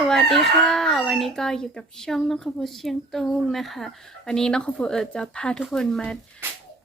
สวัสดีค่ะ วันนี้ก็อยู่กับช่องน้องขพูเชียงตุงนะคะ วันนี้น้องขพูเออจะพาทุกคนมา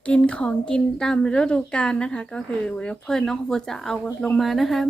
กินของกินตามฤดูกาลนะคะ ก็คือเดี๋ยวเพื่อนน้องขพูจะเอาลงมานะคะ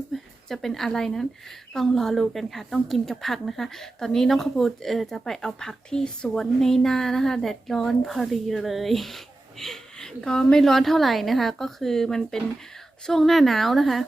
จะเป็นอะไรนั้นต้องรอรู้กันค่ะ ต้องกินกับผักนะคะ ตอนนี้น้องขพูเออจะไปเอาผักที่สวนในนานะคะแดดร้อนพอดีเลย ก็ไม่ร้อนเท่าไหร่นะคะ ก็คือมันเป็นช่วงหน้าหนาวนะคะ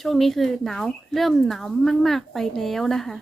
ช่วงนี้คือหนาวเริ่มหนาวมาก ๆไปแล้วนะคะ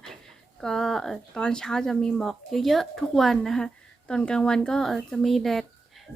ก็ตอนเช้าจะมีหมอกเยอะๆทุกวันนะคะ ตอนกลางวันก็จะมีแดด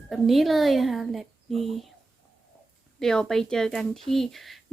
แบบนี้เลยนะคะแดดดี เดี๋ยวไปเจอกันที่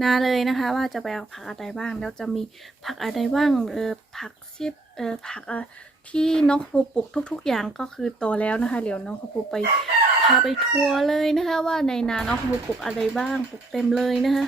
นาเลยนะคะ ว่าจะไปเอาผักอะไรบ้าง แล้วจะมีผักอะไรบ้างเออผักซิบเออผักที่น้องครูปลูกทุก ๆ อย่างก็คือโตแล้วนะคะ เดี๋ยวน้องครูไปพาไปทัวร์เลยนะคะ ว่าในนาน้องครูปลูกอะไรบ้างปลูกเต็มเลยนะคะ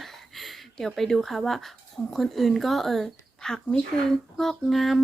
เดี๋ยวไปดูค่ะว่าของคนอื่นก็เออ ผักนี่คืองอกงาม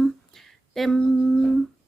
เต็ม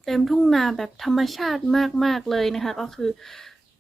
เต็มทุ่งนาแบบธรรมชาติมากๆเลยนะคะ ก็คือ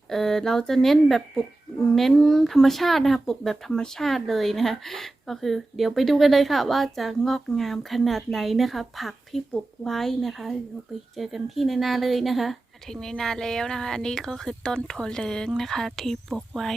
เออเราจะเน้นแบบปลูกเน้นธรรมชาตินะคะปลูกแบบธรรมชาติเลยนะคะ ก็คือเดี๋ยวไปดูกันเลยค่ะ ว่าจะงอกงามขนาดไหนนะคะ ผักที่ปลูกไว้นะคะเดี๋ยวไปเจอกันที่ในนาเลยนะคะ ถึงในนาแล้วนะคะ อันนี้ก็คือต้นถั่วเหลืองนะคะ ที่ปลูกไว้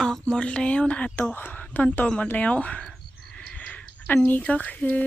ออกหมดแล้วนะคะโตต้นโตหมดแล้ว อันนี้ก็คือ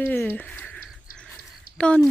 ต้น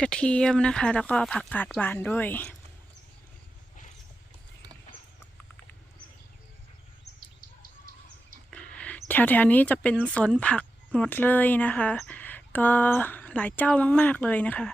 กระเทียมนะคะ แล้วก็ผักกาดหวานด้วย แถวๆนี้จะเป็นสวนผักหมดเลยนะคะ ก็หลายเจ้ามากๆเลยนะคะ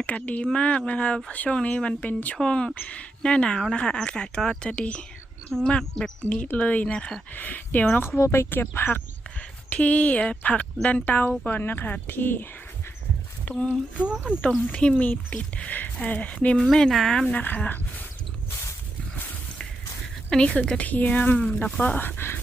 อากาศดีมากนะคะ ช่วงนี้มันเป็นช่วงหน้าหนาวนะคะ อากาศก็จะดีมากๆแบบนี้เลยนะคะ เดี๋ยวน้องครูไปเก็บผักที่ผักดันเตาก่อนนะคะที่ตรงนู้นตรงที่มีติดริมแม่น้ำนะคะ อันนี้คือกระเทียมแล้วก็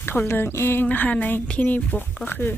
ถั่วเหลืองเองนะคะ ในที่นี่ปลูกก็คือ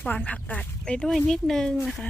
หวานผักกาดไปด้วยนิดนึงนะคะ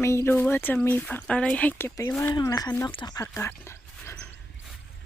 ไม่รู้ว่าจะมีผักอะไรให้เก็บไปบ้างนะคะ นอกจากผักกาด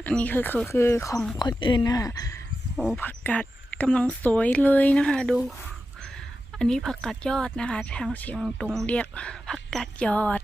อันนี้คือคือคือของคนอื่นนะคะโอ้ผักกาดกำลังสวยเลยนะคะ ดู อันนี้ผักกาดยอดนะคะ ทางเชียงตุงเรียกผักกาดยอด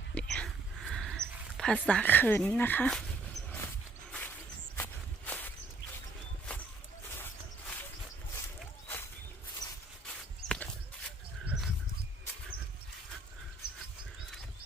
ภาษาเขินนะคะ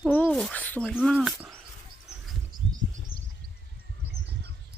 โอ้ ส วยมาก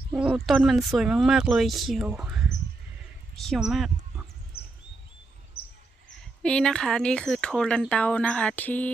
โอ้ต้นมันสวยมากๆเลยเขียว เขียวมาก นี่นะคะนี่คือโทรันเตานะคะ ที่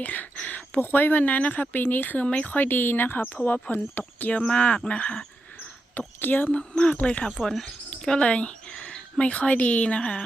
ปลูกไว้วันนั้นนะคะ ปีนี้คือไม่ค่อยดีนะคะ เพราะว่าฝนตกเยอะมากนะคะ ตกเยอะมากๆเลยค่ะฝนก็เลยไม่ค่อยดีนะคะ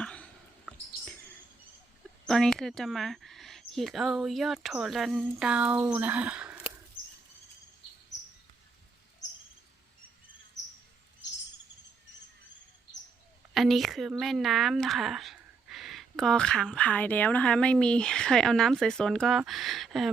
ตอนนี้คือจะมาหยิกเอายอดโถลันเตานะคะ อันนี้คือแม่น้ำนะคะ ก็ขางพายแล้วนะคะ ไม่มีใครเอาน้ำใส่สนก็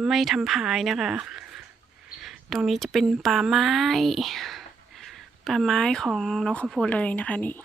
ไม่ทำพายนะคะ ตรงนี้จะเป็นป่าไม้ป่าไม้ของนกขโพเลยนะคะนี่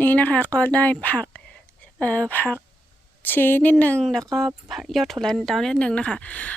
นี่นะคะก็ได้ผักเอ่อผัก ชี้นิดนึง แล้วก็ผักยอดถั่วลันเตานิดนึงนะคะ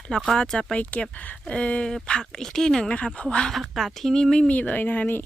แล้วก็จะไปเก็บเออผักอีกที่หนึ่งนะคะ เพราะว่าผักกาดที่นี่ไม่มีเลยนะคะนี่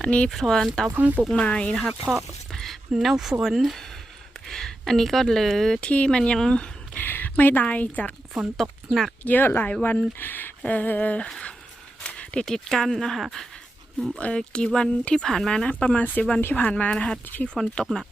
อันนี้ถั่วลันเตาเพิ่งปลูกใหม่นะคะ เพราะมันเน่าฝน อันนี้ก็เหลือที่มันยังไม่ตายจากฝนตกหนักเยอะหลายวันเออติดติดกันนะคะเออกี่วันที่ผ่านมานะ ประมาณสิบวันที่ผ่านมานะคะ ที่ฝนตกหนัก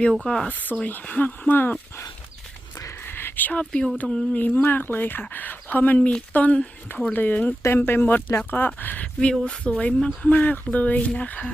วิวก็สวยมากๆ ชอบวิวตรงนี้มากเลยค่ะ เพราะมันมีต้นโพเหลืองเต็มไปหมดแล้วก็วิวสวยมากๆเลยนะคะ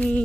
นี่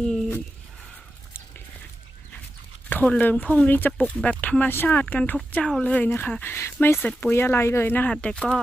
ทนเหลืองพวกนี้จะปลูกแบบธรรมชาติกันทุกเจ้าเลยนะคะ ไม่ใส่ปุ๋ยอะไรเลยนะคะ แต่ก็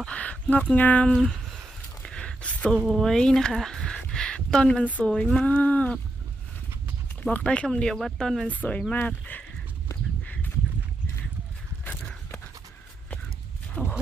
งอกงามสวยนะคะ ต้นมันสวยมาก บอกได้คำเดียวว่าต้นมันสวยมาก โอ้โห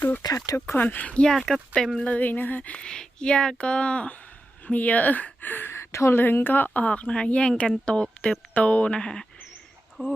ดูค่ะทุกคนหญ้าก็เต็มเลยนะคะหญ้าก็มีเยอะโทรเลิงก็ออกนะคะ แย่งกันโตเติบโตนะคะ โอ้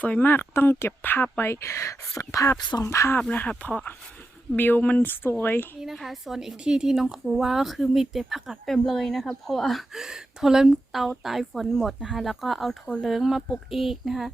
สวยมากต้องเก็บภาพไว้สักภาพสองภาพนะคะ เพราะบิวมันสวยนี่นะคะโซนอีกที่ที่น้องเขาบอกว่าก็คือมีแต่ผักกัดเต็มเลยนะคะ เพราะว่าโทรเลิงเตาตายฝนหมดนะคะ แล้วก็เอาโทรเลิงมาปลูกอีกนะคะ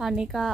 ตอนนี้ก็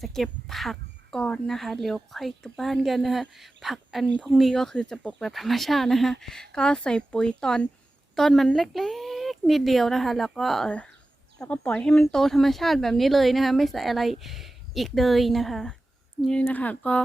จะเก็บผักก่อนนะคะเดี๋ยวค่อยกลับบ้านกันนะคะ ผักอันพวกนี้ก็คือจะปลูกแบบธรรมชาตินะคะ ก็ใส่ปุ๋ยตอนต้นมันเล็กๆนิดเดียวนะคะ แล้วก็เออ แล้วก็ปล่อยให้มันโตธรรมชาติแบบนี้เลยนะคะ ไม่ใส่อะไรอีกเลยนะคะ นี่นะคะ ก็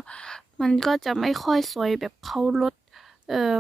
มันก็จะไม่ค่อยสวยแบบเขาลดเอ่อ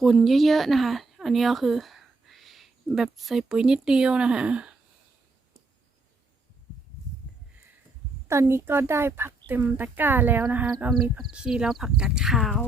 กุนเยอะๆนะคะ อันนี้ก็คือ แบบใส่ปุ๋ยนิดเดียวนะคะ ตอนนี้ก็ได้ผักเต็มตะกร้าแล้วนะคะ ก็มีผักชีแล้วผักกาดขาว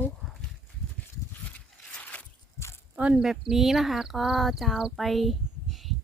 ต้นแบบนี้นะคะ ก็จะเอาไป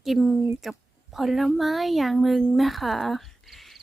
กินกับ ผลไม้อย่างหนึ่งนะคะ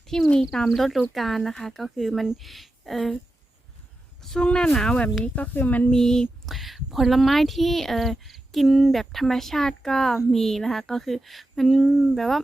ที่มีตามฤดูกาลนะคะ ก็คือมันเออช่วงหน้าหนาวแบบนี้ก็คือมันมีผลไม้ที่เออกินแบบธรรมชาติก็มีนะคะ ก็คือมันแบบว่า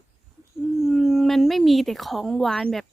มมันไม่มีแต่ของหวานแบบ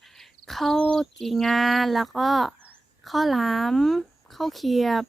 ข้าวจีงาแล้วก็ข้าวหลามข้าวเคียบ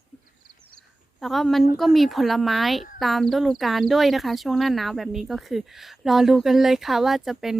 แล้วก็มันก็มีผลไม้ตามฤดูกาลด้วยนะคะ ช่วงหน้าหนาวแบบนี้ก็คือ รอดูกันเลยค่ะว่าจะเป็น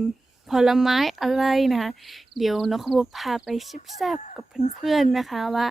ผลไม้อะไรนะคะ เดี๋ยวน้องขบูพาไปชิบแซบกับเพื่อนๆนะคะว่า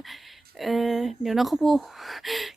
เออเดี๋ยวน้องขบู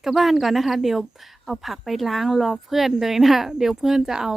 กลับบ้านก่อนนะคะ เดี๋ยวเอาผักไปล้างรอเพื่อนเลยนะคะเดี๋ยวเพื่อนจะเอา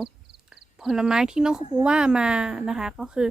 ผลไม้ที่น้องขบูว่ามานะคะ ก็คือ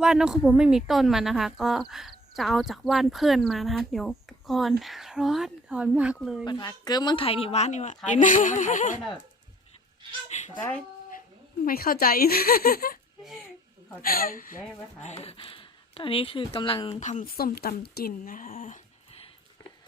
ว่านกขบูไม่มีต้นมันนะคะ ก็ จะเอาจากว่านเพื่อนมานะคะเดี๋ยวก่อนร้อนร้อนมากเลยเกิดเมืองไทยนี่ว่านนี่วะถ่ายได้ถ่ายได้เนอะได้ไม่เข้าใจ เข้าใจเดี๋ยวให้มาถ่ายตอนนี้คือกำลังทำส้มตำกินนะคะ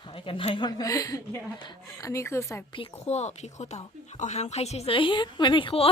ถ่ายกันได้บ้างไหมเนี่ยอันนี้คือใส่พริกขั่วพริกขั่วเตาเอาหางไผ่เฉยๆไม่ได้ขั่ว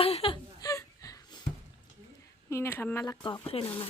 นี่นะคะมะละกอเพื่อนเอามา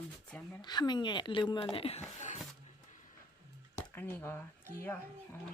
ตำเสียงไหมล่ะทำยังไงอะลืมแล้วเนี่ยอันนี้ก็กี่อะเอามา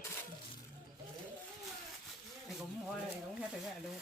ไอ้ผมบอกเลยไอ้ผมแค่ถึงอะดู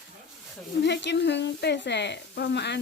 ถึงให้กินถึงเตะแสะประมาณ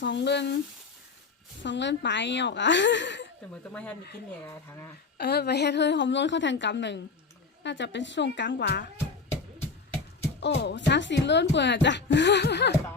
สองเดือนสองเดือนไปออกอะแต่เหมือนต้องไม่ให้มีกินเนี่ยทางอะเออไปให้เธอหอมร้อนเข้าทางกำหนึ่ง น่าจะเป็นช่วงกลางหวาโอ้ช้าสีเลื่อนเปื่อนอะจ้ะตา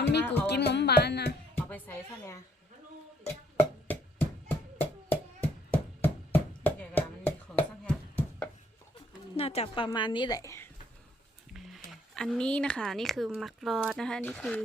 าซื้อในทำมีกูกินขนมบานนะเอาไปใส่ซะเนี่ยเดี๋ยวกันมันมีของสักอย่างน่าจะประมาณนี้แหละ อันนี้นะคะนี่คือมักรอดนะคะ นี่คือ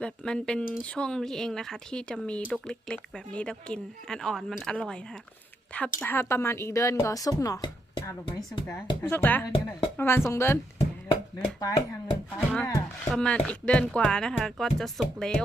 แบบมันเป็นช่วงนี้เองนะคะ ที่จะมีลูกเล็ก ๆ แบบนี้เรากิน อันอ่อนมันอร่อยนะคะถ้าถ้าประมาณอีกเดือนก็สุกเนาะอะลงไหมสุกได้สุกได้เดินกันหน่อยประมาณสองเดือน เดินไปทางเดินไปเนี่ยประมาณอีกเดือนกว่านะคะ ก็จะสุกแล้ว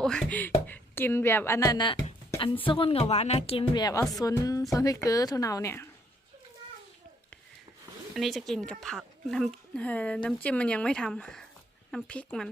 กินแบบอันนั้นนะอันส้นกับหวานนะกินแบบเอาซนซนที่เกลือเท่าเนาเนี่ย อันนี้จะกินกับผักน้ำเอ่อน้ำจิ้มมันยังไม่ทำน้ำพริกมัน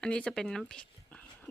อันนี้จะเป็นน้ำพริก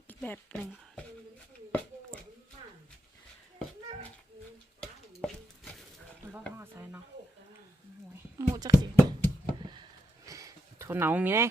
อีกแบบหนึ่งมันก็ห้องใส่เนาะหมูจักสิ ทนหนาวมีแน่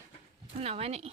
มันเอาไว้นี่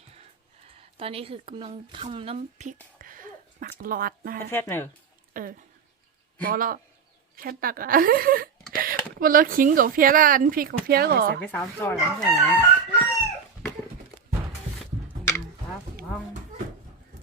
ตอนนี้คือกำลังทำน้ำพริกหมักหลอดนะคะแทบเนอะเออบอกแล้วแค่ตักอะวันเราขิงกับเพี้ยละอันพริกกับเพี้ยก่อใส่ไปสามจอแล้วใช่ไหมครับห้อง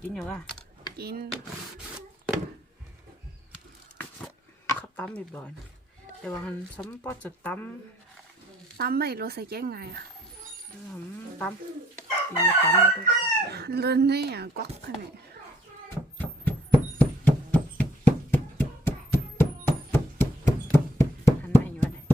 กินอยู่อะกินเขาตั้มบ่อยๆแต่ว่ามันสมปอดจะตั้มซ้ำไม่รู้ใส่แกงไงอะ ผมตั้มกินแล้วตำมาด้วยเล่นนี่อะก๊อกขนาดหันมาอยู่วะเนี่ย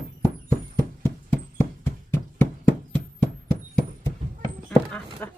อะอะจ้ะ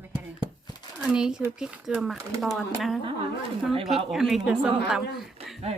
ไม่แค่นี้อันนี้คือพริก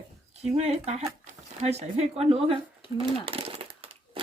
เกลือหมักร้อนนะคะน้ำพริกอันนี้คือส้มต Đây, khiến ấy ta hay xảy phê con nữa kìa. Khiến ấy là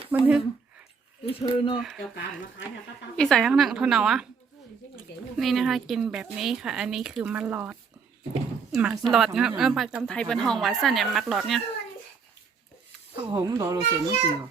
ำบันทึก đi chơi nó. อีสายข้างหนังเท่า nào อะนี่นะคะ กินแบบนี้ค่ะ อันนี้คือมะลอดหมักหลอดนะครับเออผักจำไทยเป็นห้องไว้สั่นเนี่ยหมักหลอดเนี่ย Thằng hổng đó là sẽ nó gì hả?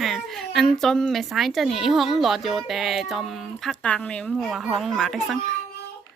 ฮะอันจอมไม่ซ้ายจะหนีห้องหลอดอยู่แต่จอมภาคกลางนี่หัวห้องหมักไอ้ซัง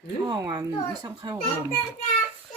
Nó mà đi xong khai hộp hồn.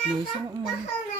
Nếu xong ông mình. chạy trộn nó cũng ngưng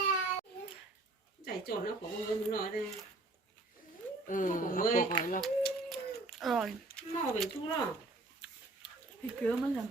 nói đây เออแล้วก็ไว้แล้วอร่อย nó về chú đó พริกเกลือมันจะ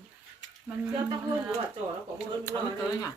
มัน cho tao hơn của trộn nó cũng ngưng ทำ nói เกิน đây อะ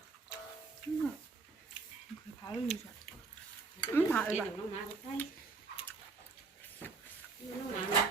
อืมผ่าเลย cái ว่ะ đừng nó má nó thay nó má nó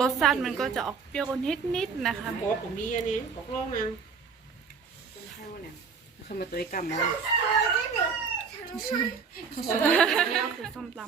รสชาติมันก็จะออกเปรี้ยวนิดๆนะคะ có của bia nè có lo mà ขึ้นมาตัวไอ้กำมานี่ก็คือส้มต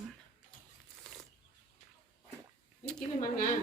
những cái măng ngà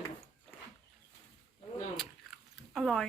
Nào. ำอร่อย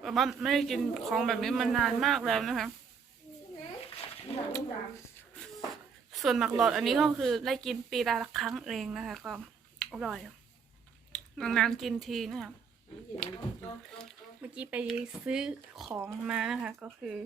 แต่ว่าไม่ได้กินของแบบนี้มานานมากแล้วนะคะ ส่วนหมักหลอดอันนี้ก็คือได้กินปีละครั้งเองนะคะ ก็อร่อยนานๆกินทีนะคะ เมื่อกี้ไปซื้อของมานะคะ ก็คือ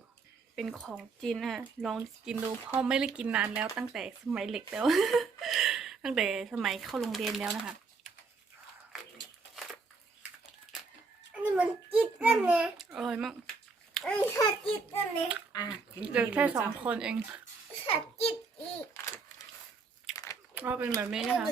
เป็นของจีนนะคะลองกินดูเพ่อไม่ได้กินนานแล้วตั้งแต่สมัยเด็กแล้ว ตั้งแต่สมัยเข้าโรงเรียนแล้วนะคะ อันนี้มันจิตกันเนี่ยอร่อยมากอันนี้ชาจิตกันเนี่ยอะกินเหลือแค่สองคนเองชาจิตอีกก็เป็นแบบนี้นะคะ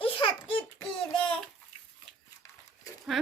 อีชาจิตอีเลยฮะ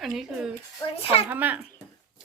อันนี้คือมันขอชางพม่า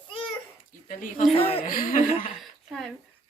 จิตอิตาลีข้าวซอยใช่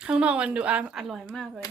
ข้างนอกมันดูออร่อยมากเลย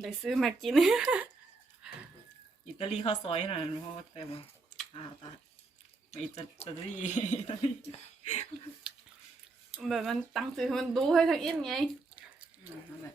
เดี๋ยวซื้อมากิน อิตาลีข้าวซอยหน่อยเพราะว่าแต่ว่าอ่าตายไม่อิตาอิตาลีอิตาลีแบบมันตั้งชื่อมันดูให้ทั้งอินไงอืมนั่นแหละ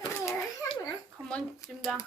อันนี้นะช่างนะขอมันจิ้มดัง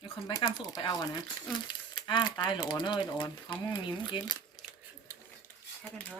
มีคนไปกำสุกไปเอาอะนะอืม อ่าตายหลอนเลยหลอนเขามึงมีมึงกินแค่เป็นเท่า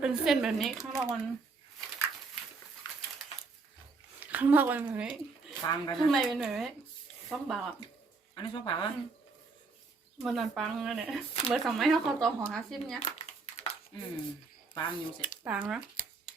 เป็นเส้นแบบนี้ข้างนอกมันข้างนอกมันแบบนี้ฟังกันข้างในนะเป็นแบบนี้ต้องเบาอะ อันนี้ช่องฝาอะมันนันปังเลยเนี่ยเหมื่อนสมัยเขาเขาต่อหอฮาซิมเนี้ยอืมฟังอยู่เสร็จปังนะ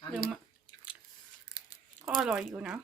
ฟังลืมอะก็อร่อยอยู่นะ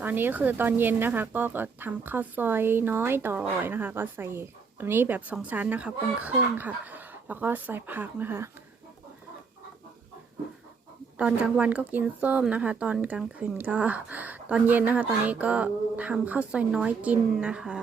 ตอนนี้คือตอนเย็นนะคะ ก็ทำข้าวซอยน้อยต่อยนะคะ ก็ใส่แบบนี้แบบสองชั้นนะคะปรุงเครื่องค่ะ แล้วก็ใส่ผักนะคะ ตอนกลางวันก็กินส้มนะคะ ตอนกลางคืนก็ตอนเย็นนะคะ ตอนนี้ก็ทำข้าวซอยน้อยกินนะคะ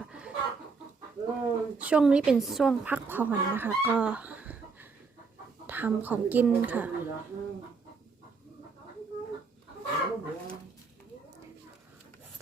ช่วงนี้เป็นช่วงพักผ่อนนะคะ ก็ทำของกินค่ะ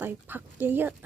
ใส่ผักเยอะๆ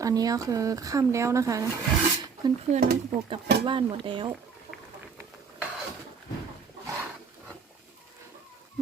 ตอนนี้ก็คือค่ำแล้วนะคะ เพื่อนๆน้องโบกลับไปบ้านหมดแล้ว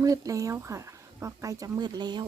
มืดแล้วค่ะก็ใกล้จะมืดแล้ว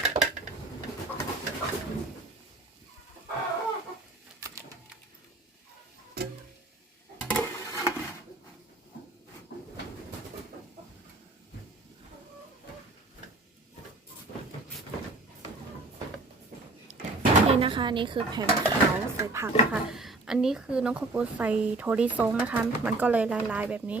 นี่นะคะ นี่คือแผ่นขาวใส่ผักนะคะ อันนี้คือน้องข้าวโพดใส่โทริซงนะคะ มันก็เลยลายๆแบบนี้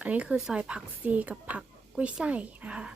อันนี้คือใส่ผักซีกับผักกุ้ยไส้นะคะ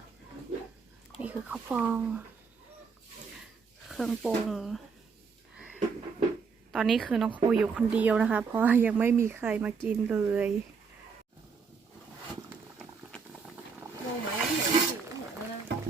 นี่คือข้าวฟอง เครื่องปรุง ตอนนี้คือน้องโคอยู่คนเดียวนะคะ เพราะว่ายังไม่มีใครมากินเลย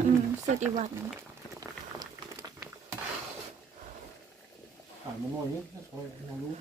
อืมสุดอีวัน ขายมันน้อยนิดนะเรารู้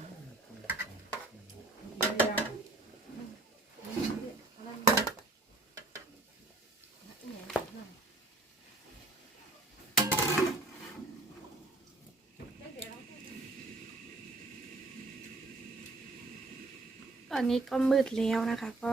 ตอนนี้ก็มืดแล้วนะคะก็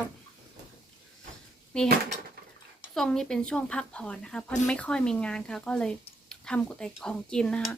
นี่ค่ะช่วงนี้เป็นช่วงพักผ่อนนะคะเพราะไม่ค่อยมีงานค่ะ ก็เลยทำกุแต่ของกินนะคะ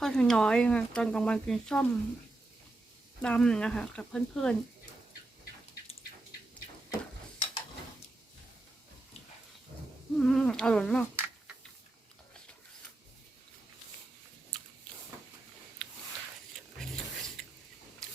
ข้าวน้อยนะตอนกลางวันกินส้มดำนะคะ กับเพื่อนๆอืมอร่อยมาก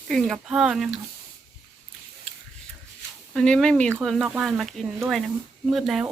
กินกับพ่อเนี่ยค่ะวันนี้ไม่มีคนนอกบ้านมากินด้วยนะมืดแล้ว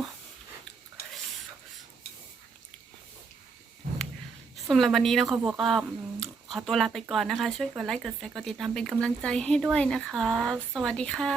ำหรับวันนี้นะคะโบก็อืมขอตัวลาไปก่อนนะคะ ช่วยกดไลค์กดแชร์กดติดตามเป็นกำลังใจให้ด้วยนะคะ สวัสดีค่ะ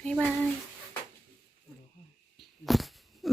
บ๊ายบาย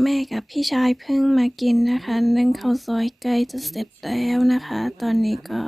แม่กับพี่ชายเพิ่งมากินนะคะนึ่งข้าวซอยใกล้จะเสร็จแล้วนะคะ ตอนนี้ก็